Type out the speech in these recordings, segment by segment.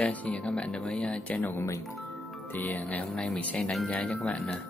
xin chào các bạn đến với uh, channel của mình. Thì uh, ngày hôm nay mình sẽ đánh giá cho các bạn uh,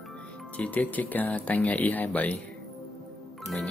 chi tiết chiếc uh, nghe i27 của mình.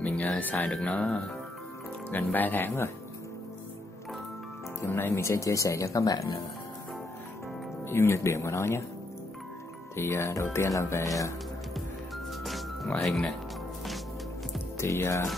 Mình uh, xài được nó gần 3 tháng rồi. Thì Hôm nay mình sẽ chia sẻ cho các bạn uh, ưu nhược điểm của nó nhé. Thì uh, đầu tiên là về uh, ngoại hình này. Thì uh,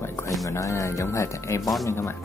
ngoại hình của nó giống hệt AirPods nha các bạn.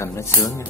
Cầm rất sướng nha.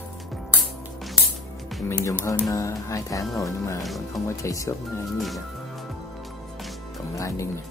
Thì mình dùng hơn ờ, uh, 2 tháng rồi nhưng mà vẫn không có chảy xước hay gì cả cầm lining này.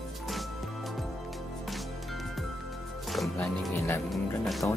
Cầm lining này làm cũng rất là tốt.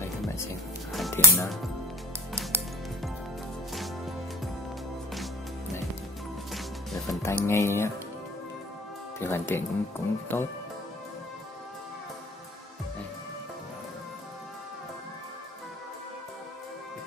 Đây các bạn xem hoàn thiện đó. này về phần tay nghe á thì hoàn thiện cũng cũng tốt.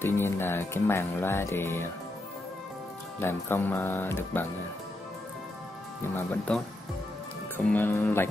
Tuy nhiên là cái màng loa thì làm không ờ, được bằng ờ, nhưng mà vẫn tốt không ờ, lệch.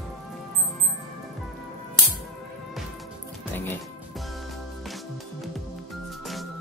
Tai nghe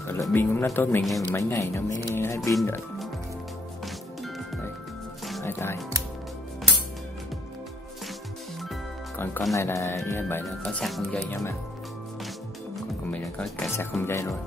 và lượng pin cũng rất tốt mình nghe mấy ngày nó mới hết pin được Đây, hai tay còn con này là i7 là có sạc không dây nha bạn. Con của mình là có cả sạc không dây luôn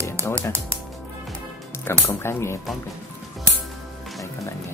để tối ra cầm không khá nhẹ AirPods kìa. Đây các bạn nghe.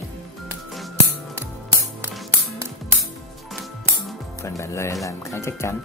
Phần bản lề làm khá chắc chắn.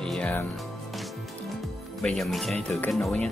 Thì uh, bây giờ mình sẽ thử kết nối nhé.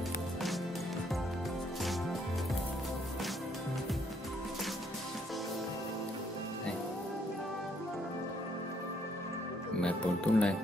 Mẹ bốn tún lên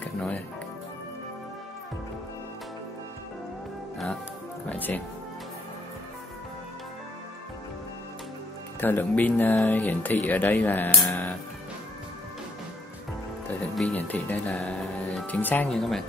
kết nối này đó, các bạn xem. Thời lượng pin ờ, hiển thị ở đây là thời lượng pin hiển thị đây là chính xác nha các bạn.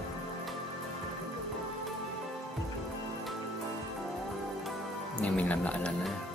Nên mình làm lại lần nữa.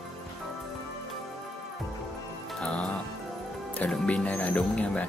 Thời lượng pin đây là đúng nha bạn.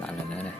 Lại lần nữa này.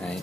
Đấy.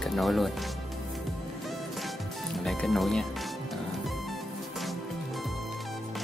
Kết nối luôn. Đây kết nối nha. Đó.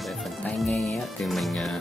về phần tai nghe á, thì mình ờ,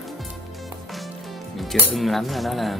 mình chưa ưng lắm là đó là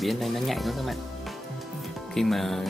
biến đây nó nhạy quá các bạn. Khi mà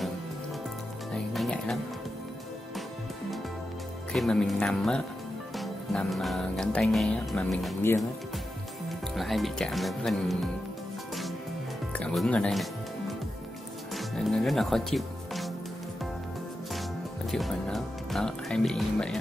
đây nó nhạy lắm. Khi mà mình nằm á nằm à, gắn tay nghe á, mà mình nằm nghiêng á là hay bị chạm với phần cảm ứng ở đây này. Nên nó rất là khó chịu. Khó chịu phần đó đó hay bị như vậy á.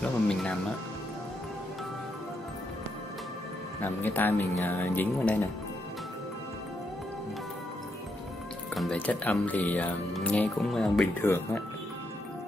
Lúc mà mình nằm á nằm cái tay mình à, dính vào đây này. Còn về chất âm thì uh, nghe cũng uh, bình thường á.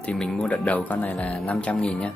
Thì mình mua đợt đầu con này là 500 nghìn nha.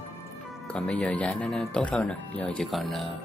Còn bây giờ giá nó, nó tốt hơn rồi. Giờ chỉ còn uh,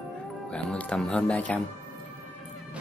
khoảng tầm hơn 300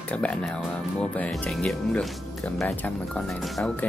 các bạn nào uh, mua về trải nghiệm cũng được. Tầm 300 mà con này là khá ok.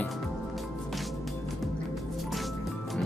Ừ.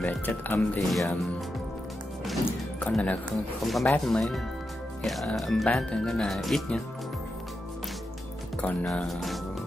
về chất âm thì um, con này là không không có bát mấy. Âm bass nó là ít nhá còn uh,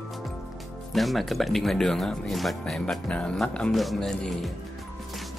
nếu mà các bạn đi ngoài đường á thì bật phải bật mắt mắc âm lượng lên thì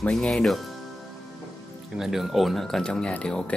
mới nghe được. Ngoài đường ổn á còn trong nhà thì ok.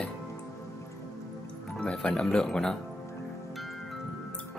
Về phần âm lượng của nó.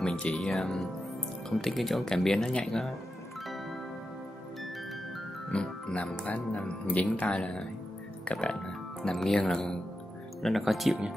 Mình chỉ không thích cái chỗ cảm biến nó nhạy quá. Ừ, nằm phát nằm dính tay là các bạn à, nằm nghiêng là rất là khó chịu nha.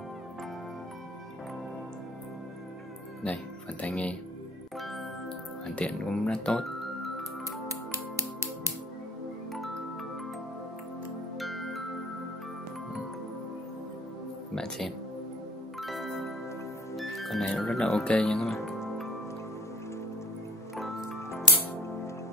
Đây phần tai nghe hoàn thiện cũng rất tốt. Bạn xem. Con này nó rất là ok nha các bạn.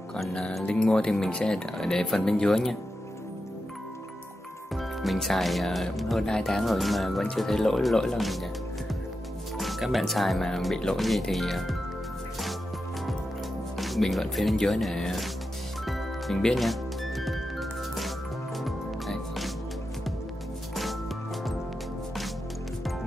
Còn uh, link mua thì mình sẽ để phần bên dưới nha. Mình xài uh, hơn 2 tháng rồi nhưng mà vẫn chưa thấy lỗi lỗi là mình cả. Các bạn xài mà bị lỗi gì thì uh, bình luận phía bên dưới để mình biết nha Đấy.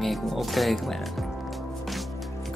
nghe cũng ok các bạn ạ.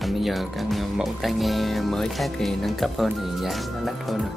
Còn bây giờ các mẫu tai nghe mới khác thì nâng cấp hơn thì giá nó đắt hơn rồi.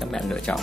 Các bạn lựa chọn.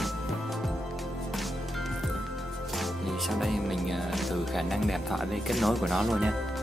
Thì sau đây mình à, thử khả năng đẹp thoại với kết nối của nó luôn nha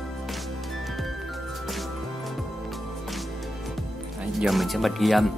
Đấy, giờ mình sẽ bật ghi âm.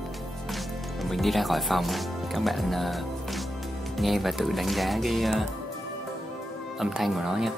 Rồi mình đi ra khỏi phòng. Các bạn uh, nghe và tự đánh giá cái uh, âm thanh của nó nhé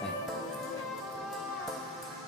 Đây.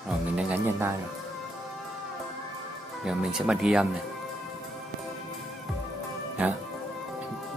rồi mình đang gắn nhân tay rồi. Giờ mình sẽ bật ghi âm này. Đó.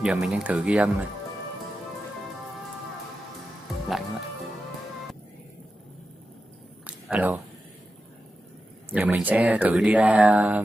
Giờ mình đang thử ghi âm này. Lại các bạn alo giờ mình sẽ thử đi ra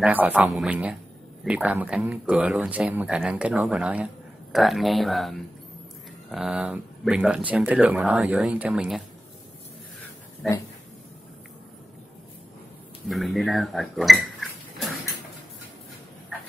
ra khỏi phòng của mình nhé đi qua một cánh cửa luôn xem khả năng kết nối của nó nhé các bạn nghe và uh, bình luận xem chất lượng của nó ở dưới cho mình nhé đây. Giờ mình đi ra khỏi cửa. Này.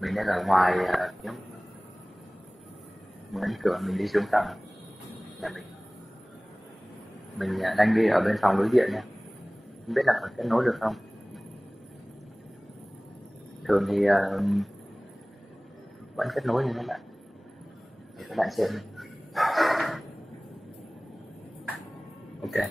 mình đang ở ngoài uh, cánh cửa mình đi xuống tầng. Nhà mình mình à, đang đi ở bên phòng đối diện nha. Không biết là có kết nối được không? Thường thì uh, vẫn kết nối như các bạn để các bạn xem. Ok.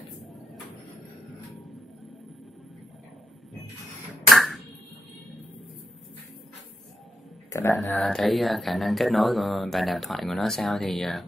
Các bạn uh, thấy uh, khả năng kết nối của và đàm thoại của nó sao thì uh,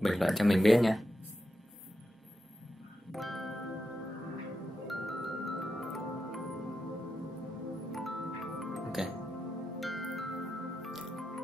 bình luận cho mình biết nhé.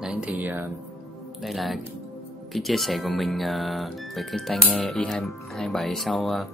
Đấy thì uh, đây là cái chia sẻ của mình uh, về cái tai nghe i27 sau uh,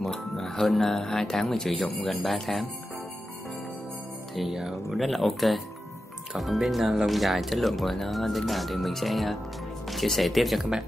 một uh, hơn uh, 2 tháng mình sử dụng gần 3 tháng. Thì uh, rất là ok. Còn không biết uh, lâu dài chất lượng của nó đến nào thì mình sẽ uh, chia sẻ tiếp cho các bạn.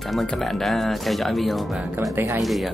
Cảm ơn các bạn đã theo dõi video và các bạn thấy hay thì uh,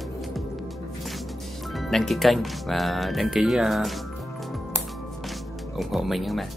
đăng ký kênh và đăng ký uh, ủng hộ mình các bạn.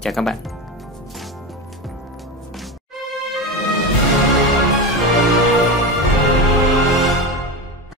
Chào các bạn.